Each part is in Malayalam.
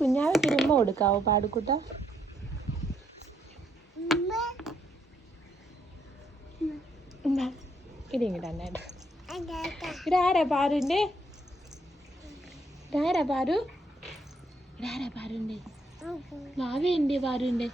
കുഞ്ഞാവയ്ക്ക് ഒരു ഉമ്മ കൊടുക്കാവോ പാടുക്കുട്ട ഉമ്മ. ഇത് ഇങ്ങോട്ട് തന്നെ ഇതാരാ പാരുണ്ട് ഇതാരാ പാറു ഇതാരാ പാരുണ്ട് വാവയുണ്ട് പാരുണ്ട്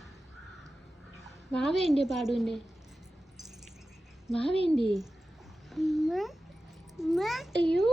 വാവയുണ്ട് പാടുണ്ട് വാവയുണ്ട് അയ്യോ.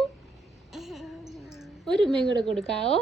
ഒരു ഉമ്മയും കൂടെ കൊടുക്കാവോ?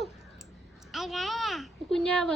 കുഞ്ഞാവ.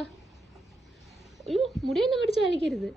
അയ്യോ മുടിയൊന്നും പിടിച്ച് വലിക്കരുത്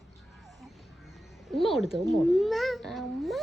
ഉമ്മ കൊടുത്തോ ഉമ്മ ഉമ്മ.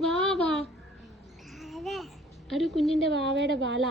വാ വാ. ഒരു കുഞ്ഞിന്റെ വാവയുടെ വാള.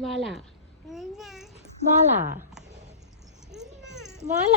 വാള. വാള. വാള.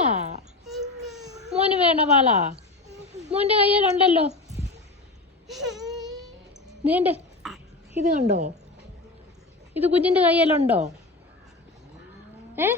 മോന് വേണ വാള. മോന്റെ കയ്യിലുണ്ടല്ലോ. നീണ്ടേ ഇത് കണ്ടോ? ഇത് കുഞ്ഞിന്റെ കയ്യിലുണ്ടോ? ഏ?